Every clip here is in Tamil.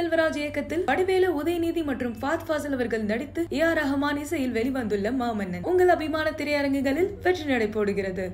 செல்வராஜ் இயக்கத்தில் வடிவேலு உதயநிதி மற்றும் ஃபாத் ஃபாசில் அவர்கள் நடித்து ஏ ஆர் ரஹ்மான் இசையில் வெளிவந்துள்ள மாமன்னன். உங்கள் அபிமான திரையரங்குகளில் வெற்றி நடை போடுகிறது.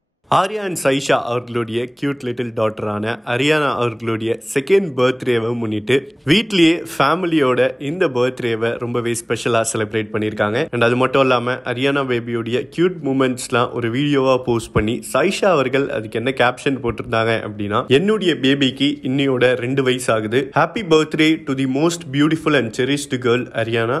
ஆர்யா அண்ட் சைஷா அவர்களுடைய கியூட் லிட்டில் டாட்டரான அரியானா அவர்களுடைய செகண்ட் பர்த்டேவை முன்னிட்டு வீட்லேயே ஃபேமிலியோட இந்த பர்த்டேவை ரொம்பவே ஸ்பெஷலாக செலிப்ரேட் பண்ணியிருக்காங்க. அண்ட் அது மட்டும் இல்லாமல் அரியானா பேபியோடைய கியூட் மூமெண்ட்ஸ்லாம் ஒரு வீடியோவாக போஸ்ட் பண்ணி சைஷா அவர்கள் அதுக்கு என்ன கேப்ஷன் போட்டிருந்தாங்க அப்படின்னா என்னுடைய பேபிக்கு இன்னையோட ரெண்டு வயசு ஆகுது happy birthday to the most beautiful and cherished girl Ariana.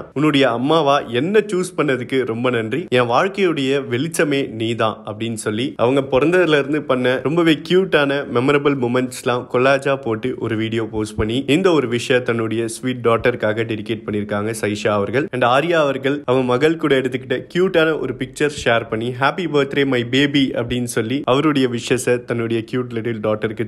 உன்னுடைய அம்மாவா என்ன சூஸ் பண்ணதுக்கு ரொம்ப நன்றி. என் வாழ்க்கையுடைய வெளிச்சமே நீ தான் அப்படின்னு சொல்லி அவங்க பிறந்ததுலேருந்து பண்ண ரொம்பவே க்யூட்டான மெமரபிள் மூமெண்ட்ஸ்லாம் கொலாஜா போட்டு ஒரு வீடியோ போஸ்ட் பண்ணி இந்த ஒரு விஷயம் தன்னுடைய ஸ்வீட் டாட்டருக்காக டெடிகேட் பண்ணியிருக்காங்க சைஷா அவர்கள். அண்ட் ஆர்யா அவர்கள் அவங்க மகள் கூட எடுத்துக்கிட்ட க்யூட்டான ஒரு பிக்சர் ஷேர் பண்ணி ஹாப்பி பர்த்டே மை பேபி அப்படின்னு சொல்லி அவருடைய விஷஸை தன்னுடைய கியூட் லிட்டில் டாட்டருக்கு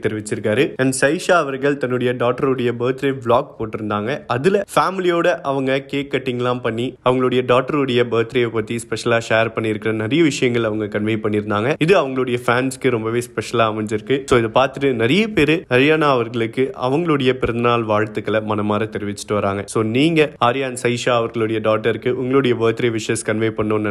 தெரிவிச்சிருக்காரு. அண்ட் சைஷா அவர்கள் தன்னுடைய டாட்டருடைய பர்த்டே விளாக் போட்டிருந்தாங்க. அதுல ஃபேமிலியோட அவங்க கேக் கட்டிங்லாம் பண்ணி அவங்களுடைய டாட்டருடைய பர்த்டே பத்தி ஸ்பெஷலா ஷேர் பண்ணியிருக்கிற நிறைய விஷயங்கள் அவங்க கன்வே பண்ணியிருந்தாங்க. இது அவங்களுடைய ஃபேன்ஸ்க்கு ரொம்பவே ஸ்பெஷலா அமைஞ்சிருக்கு. ஸோ இதை பார்த்துட்டு நிறைய பேர் ஹரியானா அவர்களுக்கு அவங்களுடைய பிறந்தநாள் வாழ்த்துக்களை மனமாற தெரிவிச்சிட்டு வராங்க. ஸோ நீங்க ஆர்யா அண்ட் சைஷா அவர்களுடைய டாட்டருக்கு உங்களுடைய பர்த்டே விஷஸ் கன்வே பண்ணணும்னு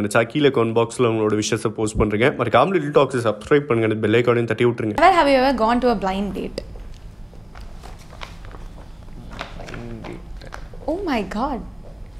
நினைச்சா கீழே கமெண்ட் பாக்ஸ்ல உங்களோட விஷஸை போஸ்ட் பண்றீங்க மறக்காம லிட்டில் டாக்ஸ் சப்ஸ்கிரைப் பண்ணுங்க. பெல் ஐக்கானையும் தட்டி விட்டுருங்க. Never have you ever gone to a blind date? Oh my god.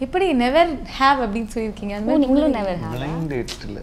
எப்படி நெவர் ஹேவ் அப்படின்னு சொல்லியிருக்கீங்க. அந்த மாதிரி நீங்களும் நெவர் ஹேவ் பிளைண்ட் டேட் இல்லை.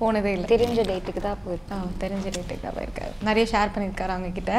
போனதே இல்லை. தெரிஞ்ச டேட்டுக்கு தான் போயிருக்கேன் ஆ தெரிஞ்ச டேட்டுக்கு தான் போயிருக்காரு. நிறைய ஷேர் பண்ணியிருக்காரு அவங்க கிட்ட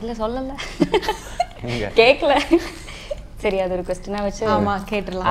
இல்ல சொல்லல? கேட்கல சரி அது ஒரு கொஸ்டினா வச்சு ஆமா கேட்டுடலாம்.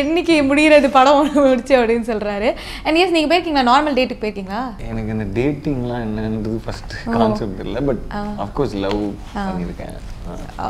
என்னைக்கு முடிகிறது படம் முடிச்சு அப்படின்னு சொல்றாரு. அண்ட் எஸ் நீங்க போயிருக்கீங்களா? நார்மல் டேட்டுக்கு போயிருக்கீங்களா? எனக்கு இந்த டேட்டிங்லாம் என்னன்றது ஃபர்ஸ்ட் கான்செப்ட் இல்லை பட் அஃப்கோர்ஸ் லவ் பண்ணியிருக்கேன்.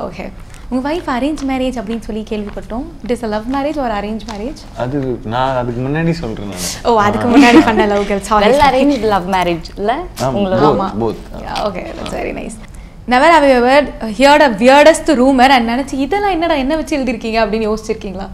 ஓகே உங்க வைஃப் அரேஞ்ச் மேரேஜ் அப்படின்னு சொல்லி கேள்விப்பட்டோம். It is a love marriage ஒரு அரேஞ்ச் மேரேஜ் அது நான் அதுக்கு முன்னாடி சொல்றேன் நான். ஓ அதுக்கு முன்னாடி பண்ண love girl sorry arrange love marriage இல்ல both okay that's very nice never have ever heard a weirdest rumour and நினச்சி இதெல்லாம் என்னடா என்ன வச்சு எழுதிருக்கீங்க அப்படின்னு யோசிச்சிருக்கீங்களா?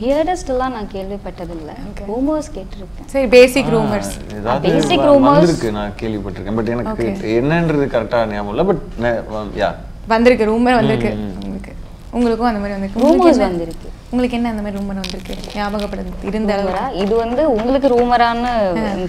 வியர்டஸ்ட் எல்லாம் நான் கேள்விப்பட்டது இல்ல ரூமர்ஸ் கேட்டிருக்கேன். சரி பேசிக் ரூமர்ஸ் வ- rumors. வந்திருக்கு நான் கேள்விப்பட்டிருக்கேன். பட் எனக்கு என்னன்றது கரெக்டாக ஞாபகம் இல்லை. பட் யா வந்திருக்கு ரூமர் வந்திருக்கு. உங்களுக்கும் அந்த மாதிரி வந்திருக்கு. ரூமர்ஸ் வந்திருக்கு. உங்களுக்கு என்ன அந்த மாதிரி ரூமர் வந்திருக்கு? ஞாபகப்படுது இருந்த இது வந்து உங்களுக்கு ரூமரான்னு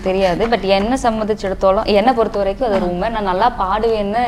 தெரியாது பட் என்ன சம்மதிச்சிடத்தோളം என்னை பொறுத்த வரைக்கும் அது ரூமர் நான் நல்லா பாடுவேன்னு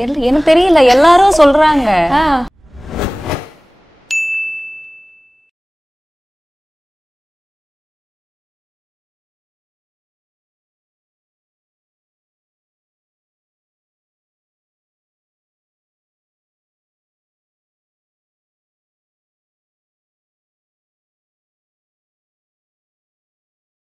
எனக்கு தெரியல எல்லாரும் சொல்றாங்க.